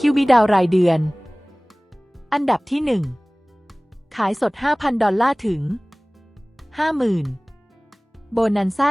QB ดาวรายเดือน อันดับที่ 1 ขายสด 5,000 ดอลลาร์ถึง 50,000 โบนันซ่า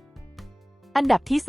1%อันดับที่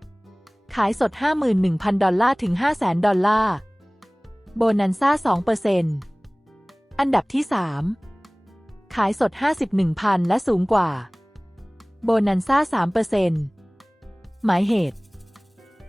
2 ขายสด 51,000 ดอลลาร์ถึง 500,000 ดอลลาร์ โบนันซ่า2%อันดับที่ 3 ขายสด 51,000 และสูงกว่า โบนันซ่า3%หมายเหตุ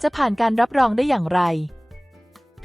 จะผ่านการรับรองได้อย่างไร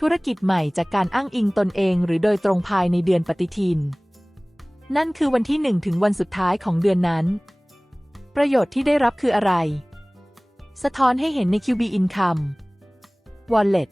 ธุรกิจใหม่จากการอ้างอิงตนเอง หรือโดยตรงภายในเดือนปฏิทิน นั่นคือวันที่ 1 ถึงวันสุดท้ายของเดือนนั้น ประโยชน์ที่ได้รับคืออะไร สะท้อนให้เห็นใน QB Income Wallet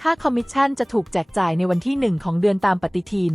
ค่าคอมมิชชั่นจะถูกแจกจ่ายในวันที่ 1 ของเดือนตามปฏิทิน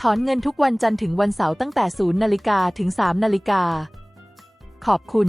ถอนเงินทุกวันจันทร์ถึงวันเสาร์ตั้งแต่ 0 นาฬิกาถึง 3 นาฬิกา ขอบคุณ